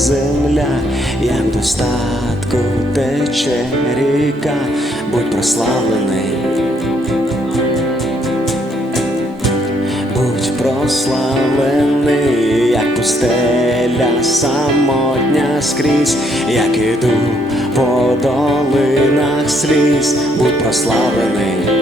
земля, як достатку тече ріка, будь прославлений. Будь прославлений, як пустеля самотня скрізь, як іду по долинах сліз, будь прославлений.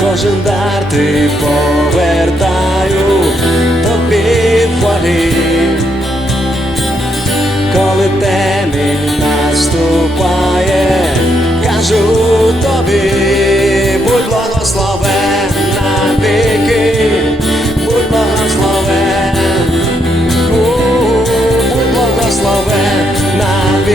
Кожен дар ти повертаю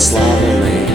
прославлений.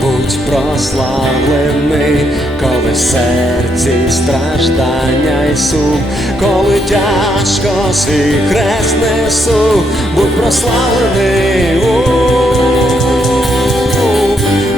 Будь прославлений, коли в серці страждання й сум, коли тяжко свій хрест несу, будь прославлений. У-у-у.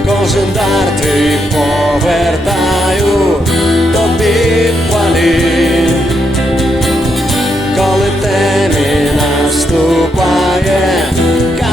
Кожен дар ти повертаю тобі хвалі, коли темі наступає,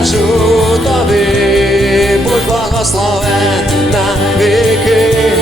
кажу тобі, будь благословен на віки,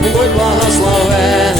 будь благословен,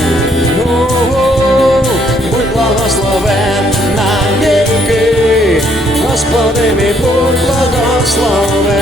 У-у-у. будь благословен на віки, Господи мій, будь благословен,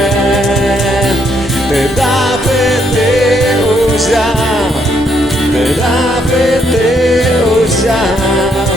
ти дав і ти узяв, ти дав ти узяв,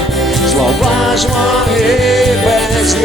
слова ж мої без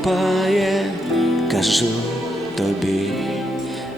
наступає, кажу тобі,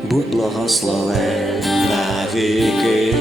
будь благословен навіки,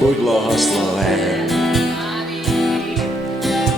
будь благословен,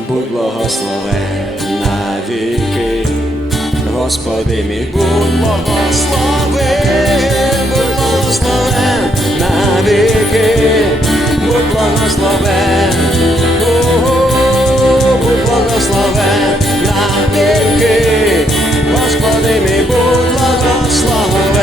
будь благословен навіки, Господи мій, будь благословен, будь благословен навіки, будь благословен, будь благословен навіки, Господи мій, будь благословен,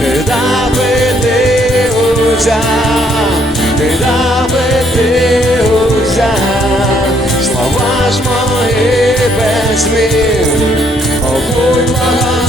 ти дав і ти узяв, ти дав і ти узяв, слова ж мої без змін, о, будь благословен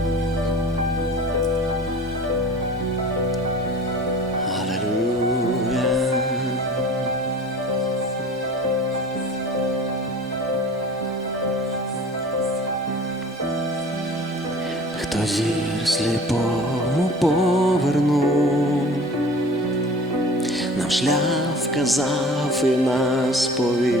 нас повів,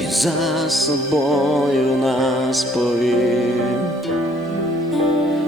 він за собою нас повів,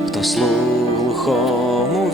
хто слух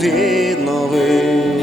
відновив,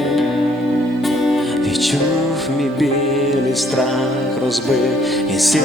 відчув мій біль і страх розбив, і всі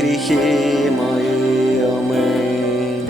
гріхи мої омив.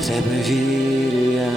В тебе вірю я,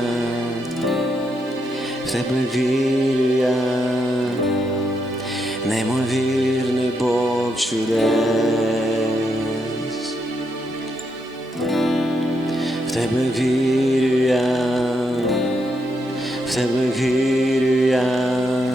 в тебе вірю я, неймовірний Бог чудес. В тебе вірю я, в тебе вірю я,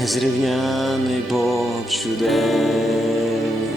незрівняний Бог чудес.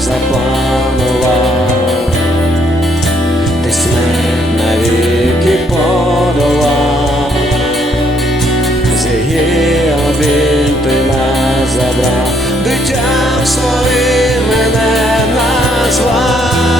Запланував, ти смерть навіки подолав, з її обін ти нас забрав, дитям своїм мене назвав,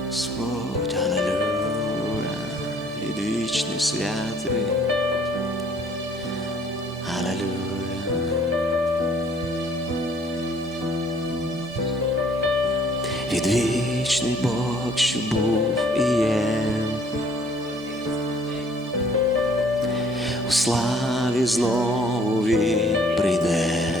славі знову він прийде.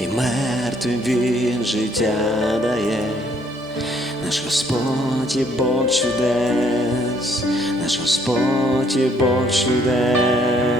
І мертвим він життя дає, наш Господь є Бог чудес, наш Господь є Бог чудес.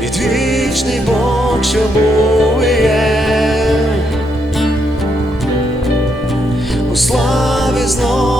Відвічний Бог, що був і є, у славі знову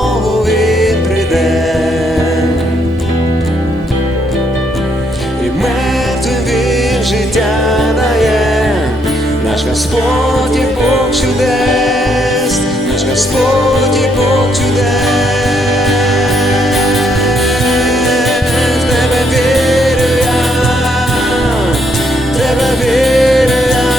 Господь і Бог чудес, наш Господь і Бог чудес,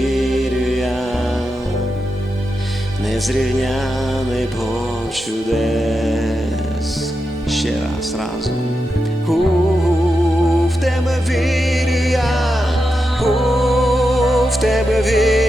вірю я, незрівняний Бог чудес. Ще раз разом. У, в тебе вірю я, у, в тебе вірю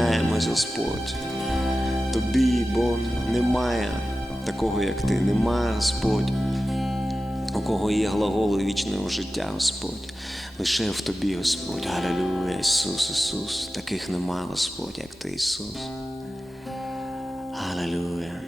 вклоняємось, Господь. Тобі, бо немає такого, як ти, немає, Господь, у кого є глаголи вічного життя, Господь. Лише в тобі, Господь. Алілуя, Ісус, Ісус. Таких нема, Господь, як ти, Ісус. Алілуя.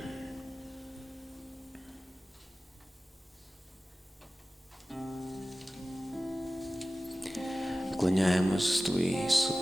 Вклоняємось Твій Ісус.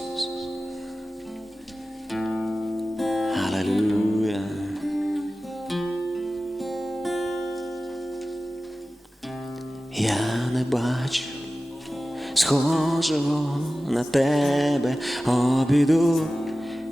Схожого на тебе обіду,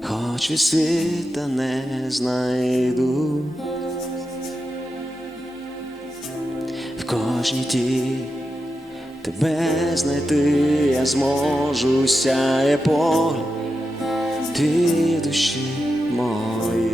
хоч і світа не знайду. В кожній ті тебе знайти я зможу сяє поле ти душі мої.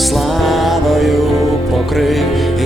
Славою покрив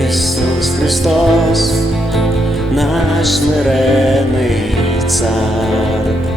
Ісус Христос, наш смирений цар.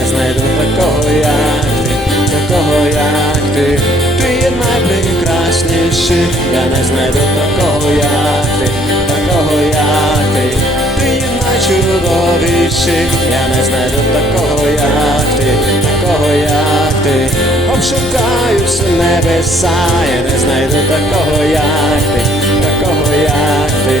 Найпрекрасніший, я не знайду такого, як ти, такого, як ти. Ти є найчудовіший, я не знайду такого, як ти, такого, як ти. Обшукаю всі небеса, я не знайду такого, як ти, такого, як ти.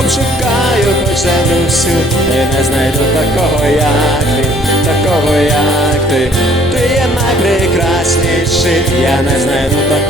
Обшукаю хоч землю всю, я не знайду такого, як ти, такого, як ти. Ти є найпрекрасніший, я не знайду такого,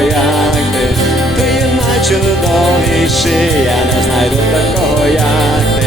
як ти. Ти є найчудовіший, я не знайду такого, як ти.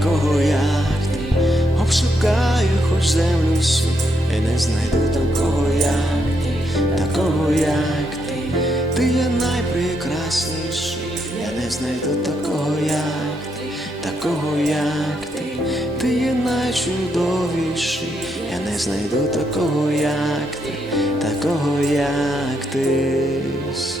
чудовіший, я не знайду такого, як ти, такого, як ти, Ісус.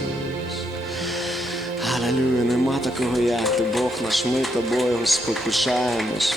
Галилюя, нема такого, як ти, Бог наш, ми тобою Господь, пишаємось.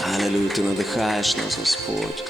Галилюя, ти надихаєш нас, Господь.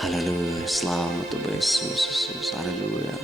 Галилюя, слава тобі, Ісус, Ісус, Аллилуйя.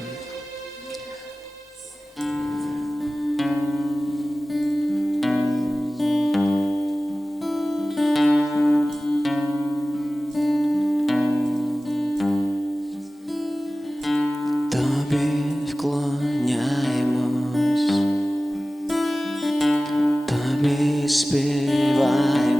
divine.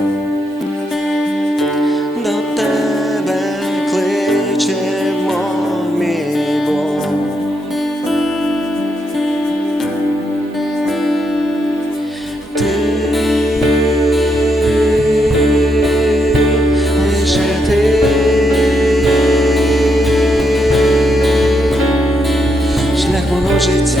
життя,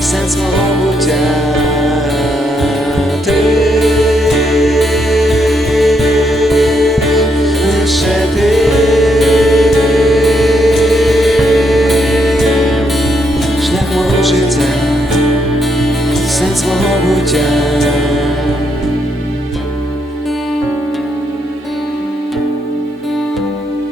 сенс мого буття.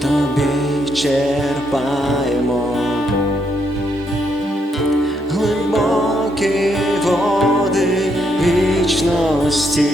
тобі черпаємо глибокі води вічності.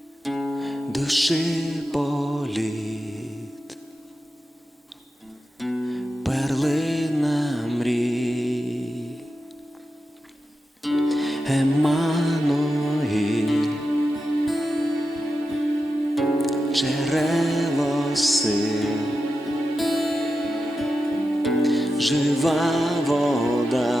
жива вода,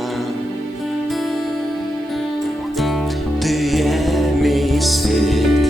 ти є мій світ.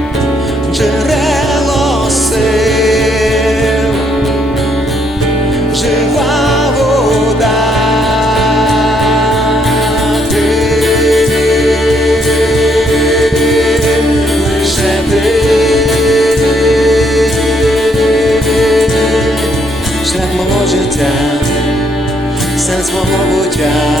Yeah.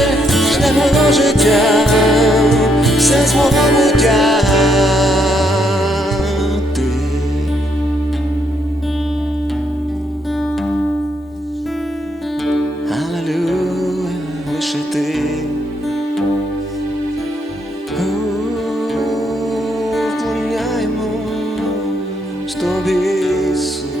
Тобі,